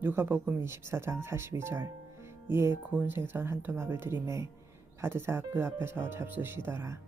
누가복음 24장 42절 이에 고운 생선 한 토막을 들이매 받으사 그 앞에서 잡수시더라.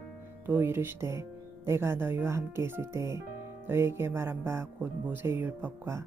또 이르시되 내가 너희와 함께 있을 때에 너희에게 말한 바 곧 모세의 율법과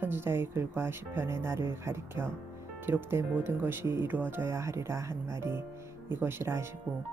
선지자의 글과 시편의 나를 가리켜 기록된 모든 것이 이루어져야 하리라 한 말이 이것이라 하시고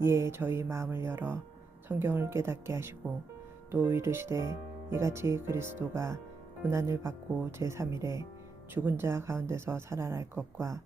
이에 저희 마음을 열어 성경을 깨닫게 하시고 또 이르시되 이같이 그리스도가 고난을 받고 제3일에 죽은 자 가운데서 살아날 것과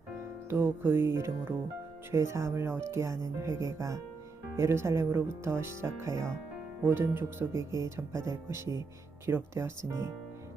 또 그의 이름으로 죄 사함을 얻게 하는 회개가 예루살렘으로부터 시작하여 모든 족속에게 전파될 것이 기록되었으니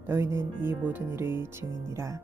너희는 이 모든 일의 증인이라.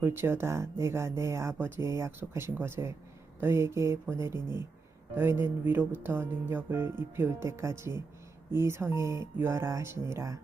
볼지어다 내가 내 아버지의 약속하신 것을 너희에게 보내리니 너희는 위로부터 능력을 입혀올 때까지 이 성에 유하라 하시니라.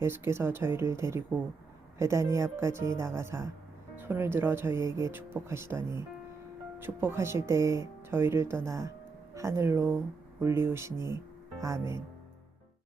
예수께서 저희를 데리고 베다니 앞까지 나가사 손을 들어 저희에게 축복하시더니 축복하실 때에 저희를 떠나 하늘로 올리우시니 아멘.